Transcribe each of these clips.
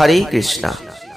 হরে কৃষ্ণা।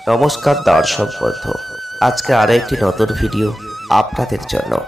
নমস্কার দর্শক বন্ধু। আজকে আরও একটি নতুন ভিডিও আপনাদের জন্য।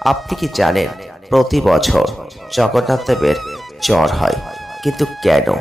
আপনি কি জানেন, প্রতি বছর জগন্নাথ দেবের জ্বর হয়। কিন্তু কেন?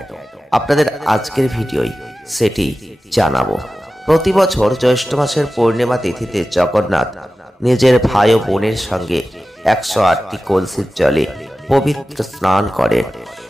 আপনাদের আজকের ভিডিওই সেটি জানাব। প্রতি বছর জ্যৈষ্ঠ মাসের পূর্ণিমা তিথিতে জগন্নাথ নিজের ভাই ও বোনের সঙ্গে একশো আটটি কলসির জলে পবিত্র স্নান করেন।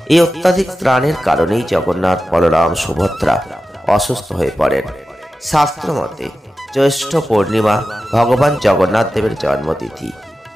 এই অত্যাধিক স্নানের কারণেই জগন্নাথ বলরাম সুভদ্রা অসুস্থ হয়ে পড়েন। শাস্ত্র মতে জ্যৈষ্ঠ পূর্ণিমা ভগবান জগন্নাথ দেবের জন্মতিথি।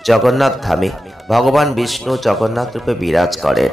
জগন্নাথ ধামে ভগবান বিষ্ণু জগন্নাথ রূপে বিরাজ করেন।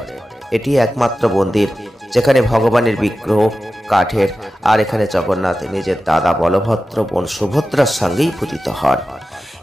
এটি একমাত্র মন্দির যেখানে ভগবানের বিগ্রহ, কাঠের আর এখানে জগন্নাথ নিজের দাদা বলভদ্র বোন সুভদ্রার সঙ্গেই পূজিত হন।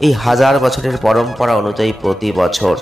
এই হাজার বছরের পরম্পরা অনুযায়ী প্রতি বছর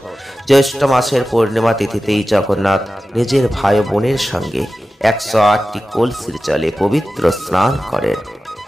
জ্যৈষ্ঠ মাসের পূর্ণিমা তিথিতেই জগন্নাথ নিজের ভাই বোনের সঙ্গে একশো আটটি কলসির জলে পবিত্র স্নান করেন।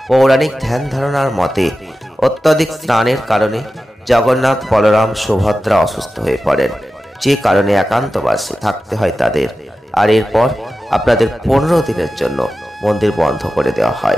পৌরাণিক ধ্যান ধারণার মতে, অত্যাধিক স্নানের কারণে জগন্নাথ বলরাম সুভদ্রা অসুস্থ হয়ে পড়েন। যে কারণে একান্তবাসী থাকতে হয় তাদের। আর এরপর আপনাদের পনেরো দিনের জন্য মন্দির বন্ধ করে দেওয়া হয়।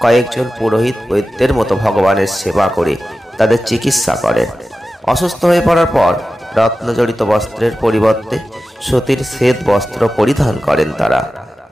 কয়েকজন পুরোহিত বৈদ্যের মতো ভগবানের সেবা করে তাদের চিকিৎসা করেন। অসুস্থ হয়ে পড়ার পর রত্নজড়িত বস্ত্রের পরিবর্তে সুতির শ্বেত বস্ত্র পরিধান করেন তারা।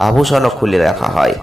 আভূষণও খুলে রাখা হয়।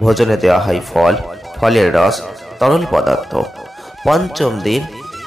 ভোজনে দেওয়া হয় ফল, ফলের রস, তরল পদার্থ। পঞ্চম দিন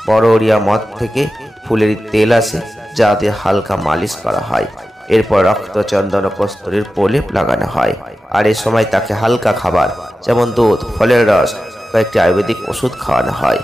বড়রিয়া মদ থেকে ফুলের তেল আসে, যা দিয়ে হালকা মালিশ করা হয়। এরপর রক্ত চন্দন ও কস্তুরীর প্রলেপ লাগানো হয়। আর এ সময় তাকে হালকা খাবার, যেমন দুধ, ফলের রস, কয়েকটি আয়ুর্বেদিক ওষুধ খাওয়ানো হয়।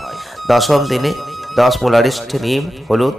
দশম দিনে দশ মোলারিষ্ঠ নিম, হলুদ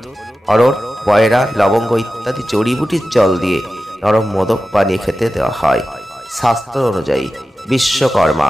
অরড় বয়রা লবঙ্গ ইত্যাদি জড়িবুটির জল দিয়ে নরম মোদক বানিয়ে খেতে দেওয়া হয়। শাস্ত্র অনুযায়ী বিশ্বকর্মা,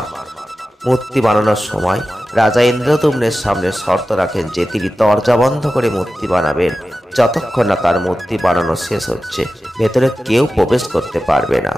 মূর্তি বানানোর সময় রাজা ইন্দ্রদুম্নের সামনে শর্ত রাখেন যে তিনি দরজা বন্ধ করে মূর্তি বানাবেন। যতক্ষণ না তার মূর্তি বানানো শেষ হচ্ছে, ভেতরে কেউ প্রবেশ করতে পারবে না।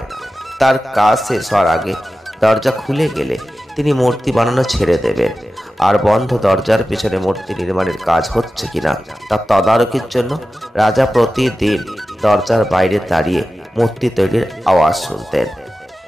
তার কাজ শেষ হওয়ার আগে দরজা খুলে গেলে তিনি মূর্তি বানানো ছেড়ে দেবেন। আর বন্ধ দরজার পিছনে মূর্তি নির্মাণের কাজ হচ্ছে কিনা, তা তদারকির জন্য রাজা প্রতিদিন দরজার বাইরে দাঁড়িয়ে মূর্তি তৈরির আওয়াজ শুনতেন।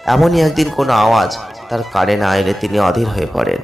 এমনই একদিন কোনো আওয়াজ তার কানে না এলে তিনি অধীর হয়ে পড়েন।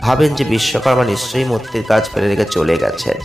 ভাবেন যে বিশ্বকর্মা নিশ্চয়ই মূর্তির কাজ ফেলে রেখে চলে গেছেন।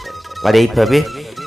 আর এইভাবে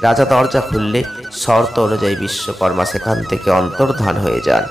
রাজা দরজা খুললে শর্ত অনুযায়ী বিশ্বকর্মা সেখান থেকে অন্তর্ধান হয়ে যান।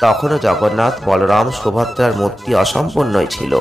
তখনও জগন্নাথ বলরাম সুভদ্রার মূর্তি অসম্পূর্ণই ছিল।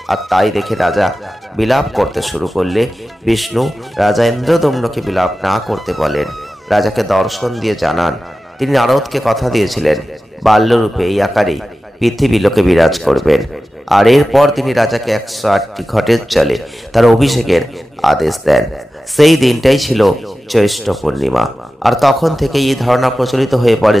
আর তাই দেখে রাজা বিলাপ করতে শুরু করলে বিষ্ণু, রাজা ইন্দ্রদম্নকে বিলাপ না করতে বলেন। রাজাকে দর্শন দিয়ে জানান। তিনি নারদকে কথা দিয়েছিলেন, বাল্যরূপে এই আকারেই পৃথিবী লোকে বিরাজ করবেন। আর এরপর তিনি রাজাকে একশো আটটি ঘটের চলে তার অভিষেকের আদেশ দেন। সেই দিনটাই ছিল জ্যৈষ্ঠ পূর্ণিমা। আর তখন থেকে এই ধারণা প্রচলিত হয়ে পড়ে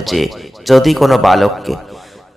যে যদি কোনো বালককে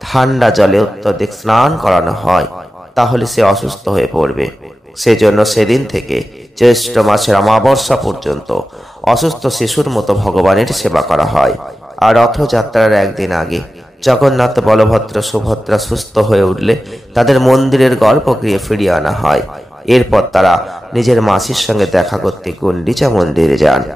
ঠান্ডা জলে অত্যধিক স্নান করানো হয়, তাহলে সে অসুস্থ হয়ে পড়বে। সেজন্য সেদিন থেকে জ্যৈষ্ঠ মাসের অমাবস্যা পর্যন্ত অসুস্থ শিশুর মতো ভগবানের সেবা করা হয়। আর রথযাত্রার একদিন আগে জগন্নাথ বলভদ্র সুভদ্রা সুস্থ হয়ে উঠলে তাদের মন্দিরের গল্প গর্ভগৃহে ফিরিয়ে আনা হয়। এরপর তারা নিজের মাসির সঙ্গে দেখা করতে গুন্ডিচা মন্দিরে যান।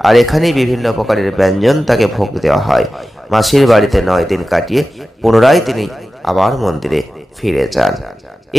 আর এখানেই বিভিন্ন প্রকারের ব্যঞ্জন তাকে ভোগ দেওয়া হয়। মাসির বাড়িতে নয় দিন কাটিয়ে পুনরায় তিনি আবার মন্দিরে ফিরে যান।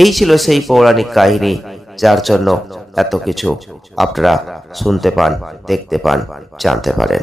এই ছিল সেই পৌরাণিক কাহিনী, যার জন্য এত কিছু আপনারা শুনতে পান, দেখতে পান, জানতে পারেন।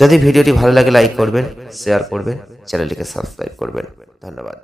যদি ভিডিওটি ভালো লাগে লাইক করবেন শেয়ার করবেন, চ্যানেলটিকে সাবস্ক্রাইব করবেন। ধন্যবাদ।